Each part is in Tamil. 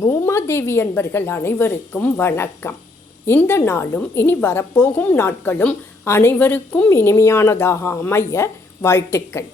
பூமாதேவி அன்பர்கள் அனைவருக்கும் வணக்கம். இந்த நாளும் இனி வரப்போகும் நாட்களும் அனைவருக்கும் இனிமையானதாக அமைய வாழ்த்துக்கள்.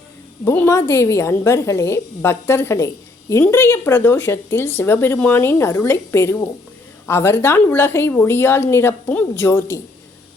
பூமாதேவி அன்பர்களே பக்தர்களே இன்றைய பிரதோஷத்தில் சிவபெருமானின் அருளைப் பெறுவோம். அவர்தான் உலகை ஒளியால் நிரப்பும் ஜோதி.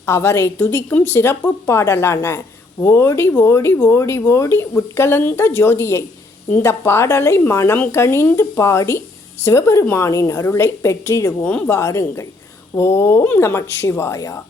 அவரை துதிக்கும் சிறப்பு பாடலான ஓடி ஓடி ஓடி ஓடி உட்கலந்த ஜோதியை இந்த பாடலை மனம் கனிந்து பாடி சிவபெருமானின் அருளை பெற்றிடுவோம் வாருங்கள். ஓம் நம சிவாயா.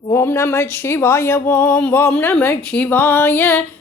ஓம் நம சிவாய ஓம் ஓம் நம சிவாய.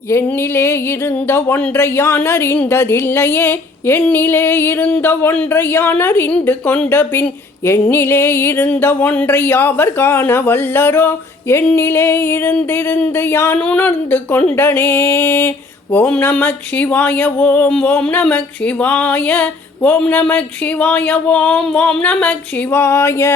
எண்ணிலே இருந்த ஒன்றை யான் அறிந்ததில்லையே எண்ணிலே இருந்த ஒன்றை யான் அறிந்து கொண்ட பின் எண்ணிலே இருந்த ஒன்றை யாவர் காண வல்லரோ. எண்ணிலே இருந்திருந்து யான் உணர்ந்து கொண்டனே. ஓம் நமக் சிவாய ஓம் ஓம் நமக் சிவாய ஓம் நமக் சிவாய ஓம் ஓம் நமக் சிவாய.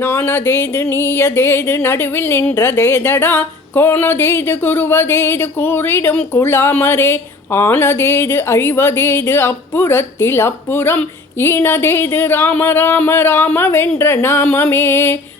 நானதேது நீயதேது நடுவில் நின்றதேதடா. கோணதேது குருவதேது கூறிடும் குளாமரே ஆனதேது அழிவதேது அப்புறத்தில் அப்புறம் ஈனதேது ராம ராம ராம வென்ற நாமமே.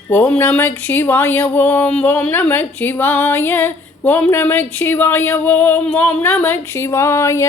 ஓம் நமக் சிவாய ஓம் ஓம் நமக் சிவாய ஓம் நமக் சிவாய ஓம் ஓம் நமக் சிவாய.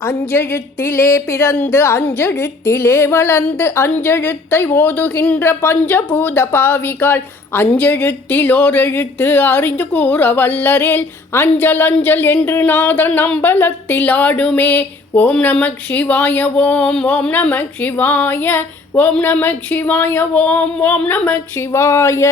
அஞ்செழுத்திலே பிறந்து அஞ்செழுத்திலே வளர்ந்து அஞ்செழுத்தை ஓதுகின்ற பஞ்சபூத பாவிகாள். அஞ்செழுத்தில் ஓரெழுத்து அறிந்து கூற வல்லரேல் அஞ்சல் அஞ்சல் என்று நாதன் அம்பலத்தில் ஆடுமே. ஓம் நமக் சிவாய ஓம் ஓம் நமக் சிவாய ஓம் நமக் சிவாய ஓம் ஓம் நமக் சிவாய.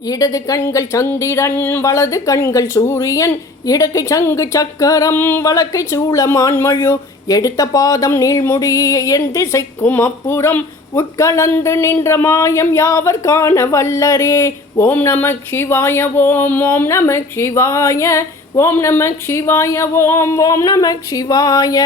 இடது கண்கள் சந்திரன் வலது கண்கள் சூரியன் இடக்கை சங்கு சக்கரம் வழக்கை சூளமான்மழு எடுத்த பாதம் நீள்முடி என் திசைக்கும் அப்புறம் உட்கலந்து நின்ற மாயம் யாவர் காண வல்லரே? ஓம் நம சிவாய ஓம் ஓம் நம சிவாய ஓம் நம சிவாய ஓம் ஓம் நம சிவாய.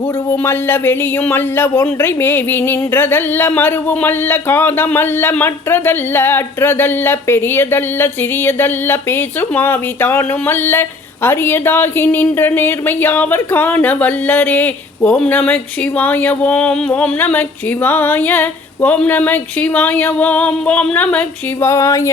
உருவும் அல்ல வெளியும் அல்ல ஒன்றை மேவி நின்றதல்ல மருவும் அல்ல காதம் அல்ல மற்றதல்ல அற்றதல்ல பெரியதல்ல சிறியதல்ல பேசுமாவி தானும் அல்ல. அரியதாகி நின்ற நேர்மையாவர் காண வல்லரே? ஓம் நமக் சிவாய ஓம் ஓம் நமக் சிவாய ஓம் நமக் சிவாய ஓம் ஓம் நமக் சிவாய.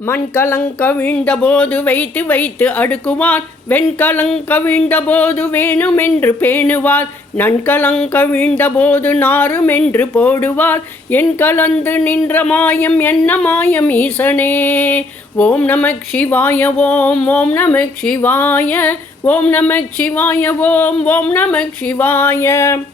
மண்கலங்க வீழ்ந்தபோது வைத்து வைத்து அடுக்குவார். வெண்கலங்க வீழ்ந்தபோது வேணுமென்று பேணுவார். நன்கலங்க வீழ்ந்தபோது நாருமென்று போடுவார். என் கலந்து நின்ற மாயம் என்ன மாயம் ஈசனே? ஓம் நமக் சிவாய ஓம் ஓம் நமக் சிவாய. ஓம் நமக் சிவாய ஓம் ஓம் நமக் சிவாய.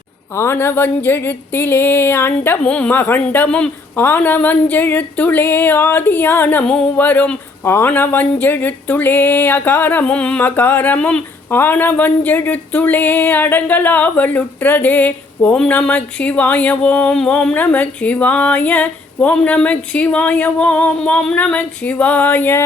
ஆனவஞ்செழுத்திலே அண்டமும் மகண்டமும் ஆனவஞ்செழுத்துளே ஆதியான மூவரும் ஆனவஞ்செழுத்துளே அகாரமும் அகாரமும் ஆனவஞ்செழுத்துளே அடங்கலாவலுற்றதே. ஓம் நம சிவாய ஓம் ஓம் நம சிவாய ஓம் நம சிவாய ஓம் ஓம் நம சிவாய.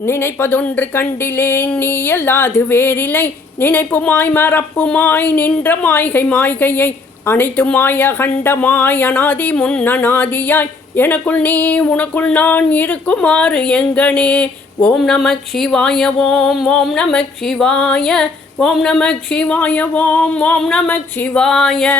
நினைப்பதொன்று கண்டிலேன் நீ அல்லாது வேறில்லை. நினைப்புமாய் மறப்புமாய் நின்ற மாய்கை மாய்கையை அனைத்துமாய் அகண்டமாய் அனாதி முன்னநாதியாய் எனக்குள் நீ உனக்குள் நான் இருக்குமாறு எங்கனே. ஓம் நமக் சிவாய ஓம் ஓம் நமக் சிவாய ஓம் நமக் சிவாய ஓம் ஓம் நமக் சிவாய.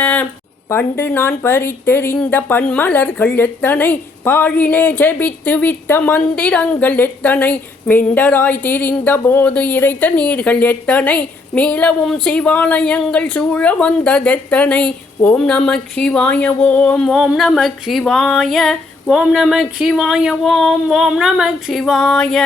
பண்டு நான் பறித்தெறிந்த பன்மலர்கள் எத்தனை? பாழினே ஜெபித்து வித்த மந்திரங்கள் எத்தனை? மிண்டராய் திரிந்த போது இறைத்த நீர்கள் எத்தனை? மீளவும் சிவாலயங்கள் சூழ வந்ததெத்தனை? ஓம் நம சிவாய ஓம் ஓம் நம சிவாய ஓம் நம சிவாய ஓம் ஓம் நம சிவாய.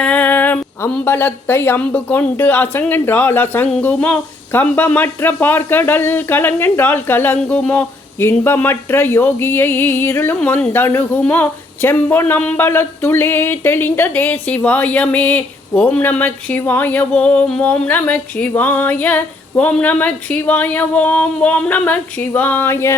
அம்பலத்தை அம்பு கொண்டு அசங்கென்றால் அசங்குமோ? கம்பமற்ற பார்க்கடல் கலங்கென்றால் கலங்குமோ? இன்பமற்ற யோகியை இருளும் வந்தணுகுமோ? செம்பொ நம்பளத்துளே தெளிந்ததே சிவாயமே ஓம் நம சிவாய ஓம் ஓம் நம சிவாய ஓம் நம சிவாய ஓம் ஓம் நம சிவாய.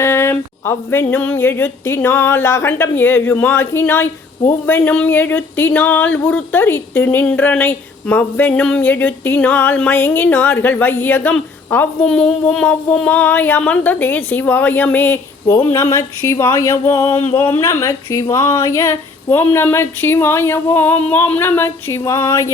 அவ்வென்னும் எழுத்தினால் அகண்டம் ஏழுமாகினாய். ஒவ்வெனும் எழுத்தினால் உருத்தரித்து நின்றனை. மவ்வென்னும் எழுத்தினால் மயங்கினார்கள் வையகம். அவ்வும் ஊவும் அவ்வுமாய் அமர்ந்ததே சிவாயமே. ஓம் நம சிவாய ஓம் ஓம் நம சிவாய ஓம் நம சிவாய ஓம் ஓம் நம சிவாய.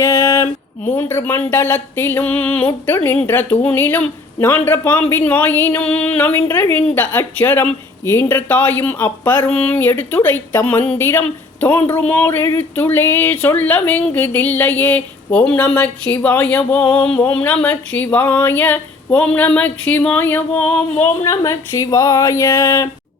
மூன்று மண்டலத்திலும் முட்டு நின்ற தூணிலும் நான்ற பாம்பின் வாயினும் நவின்றெழுந்த அட்சரம் ஈன்ற தாயும் அப்பரும் எடுத்துடைத்த மந்திரம் தோன்றுமோர் எழுத்துளே சொல்ல வெங்குதில்லையே ஓம் நம சிவாய ஓம் ஓம் நம சிவாய ஓம் நம சிவாய ஓம் ஓம் நம சிவாய.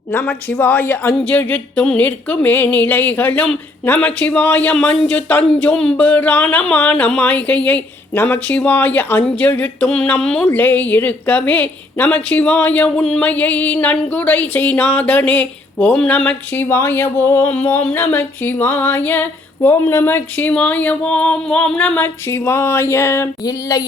நமச்சிவாய அஞ்செழுத்தும் நிற்குமே நிலைகளும். நமச்சிவாய மஞ்சு தஞ்சும்புராணமான ராணமான மாய்கையை நமச்சிவாய அஞ்செழுத்தும் நம்முள்ளே இருக்கவே. நமச்சிவாய உண்மையை நன்குரை செய்நாதனே. ஓம் நமச்சிவாய ஓம் ஓம் நமச்சிவாய ஓம் நம சிவாய ஓம் ஓம் நம சிவாய இல்லை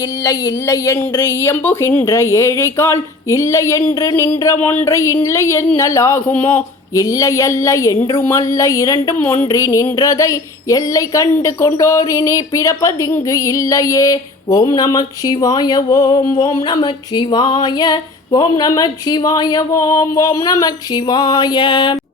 இல்லை இல்லை என்று இயம்புகின்ற ஏழைகால் இல்லை என்று நின்ற ஒன்றை இல்லை என்னலாகுமோ? இல்லை அல்ல என்றுமல்ல இரண்டும் ஒன்றி நின்றதை எல்லை கண்டு கொண்டோரினே பிறப்பதிங்கு இல்லையே. ஓம் நம சிவாய ஓம் ஓம் நம சிவாய ஓம் நம சிவாய ஓம் ஓம் நம சிவாய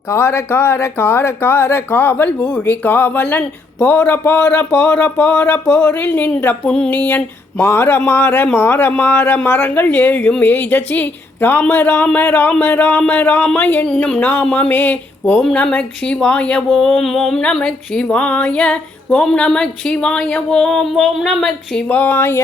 கார கார கார கார காவல் ஊழி காவலன். போற போற போற போற போரில் நின்ற புண்ணியன். மாற மாற மாற மாற மரங்கள் ஏழும் எய்தசி ராம ராம ராம ராம ராம என்னும் நாமமே. ஓம் நம சிவாய ஓம் ஓம் நம சிவாய. ஓம் நம சிவாய ஓம் ஓம் நம சிவாய.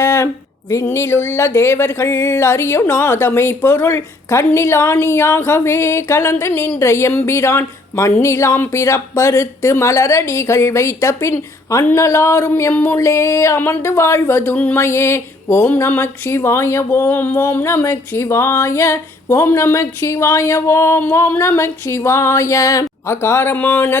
விண்ணிலுள்ள தேவர்கள் அறியுநாதமை பொருள். கண்ணிலானியாகவே கலந்து நின்ற எம்பிரான். மண்ணிலாம் பிறப்பறுத்து மலரடிகள் வைத்த பின் அன்னலாரும் எம்முள்ளே அமர்ந்து வாழ்வதுண்மையே. ஓம் நமக் சிவாய ஓம் ஓம் நமக் சிவாய ஓம் நமக் சிவாய ஓம் ஓம் நமக் சிவாய. அகாரமான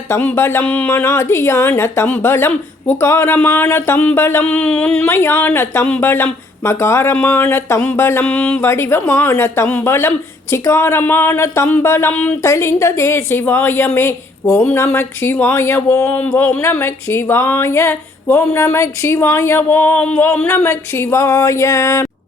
தம்பலம் அனாதியான தம்பலம் உகாரமான தம்பலம் உண்மையான தம்பலம் மகாரமான தம்பலம் வடிவமான தம்பலம் சிகாரமான தம்பலம் தெளிந்ததே சிவாயமே. ஓம் நமக் சிவாய ஓம் ஓம் நமக் சிவாய ஓம் நமக் சிவாய ஓம் ஓம் நமக் சிவாய.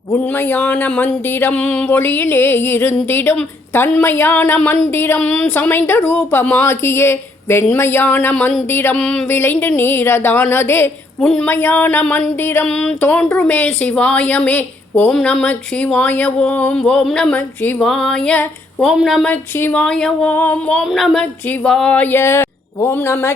உண்மையான மந்திரம் ஒளியிலே இருந்திடும் தன்மையான மந்திரம் சமைந்த ரூபமாகியே. வெண்மையான மந்திரம் விளைந்து நீரதானதே. உண்மையான மந்திரம் தோன்றுமே சிவாயமே. ஓம் நம சிவாய ஓம் ஓம் நம சிவாய ஓம் நம சிவாய ஓம் ஓம் நம சிவாய. ஓம் நம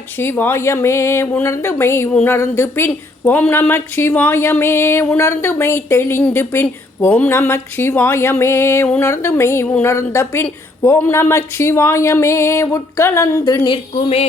சிவாயமே உணர்ந்து மெய் உணர்ந்து பின். ஓம் நம சிவாயமே உணர்ந்து மெய் தெளிந்து பின். ஓம் நம சிவாயமே உணர்ந்து மெய் உணர்ந்த பின். ஓம் நம சிவாயமே உட்கலந்து நிற்குமே.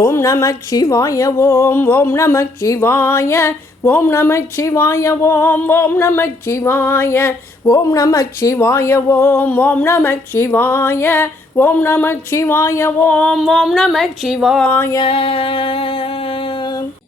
ஓம் நம சிவாய ஓம் ஓம் நம சிவாய ஓம் நம சிவாய ஓம் ஓம் நம சிவாய ஓம் நம சிவாய ஓம் ஓம் நம சிவாய ஓம் நம சிவாய ஓம் ஓம் நம சிவாய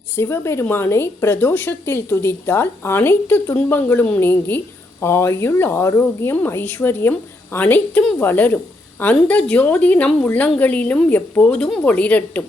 சிவபெருமானை பிரதோஷத்தில் துதித்தால் அனைத்து துன்பங்களும் நீங்கி ஆயுள் ஆரோக்கியம் ஐஸ்வர்யம் அனைத்தும் வளரும். அந்த ஜோதி நம் உள்ளங்களிலும் எப்போதும் ஒளிரட்டும்.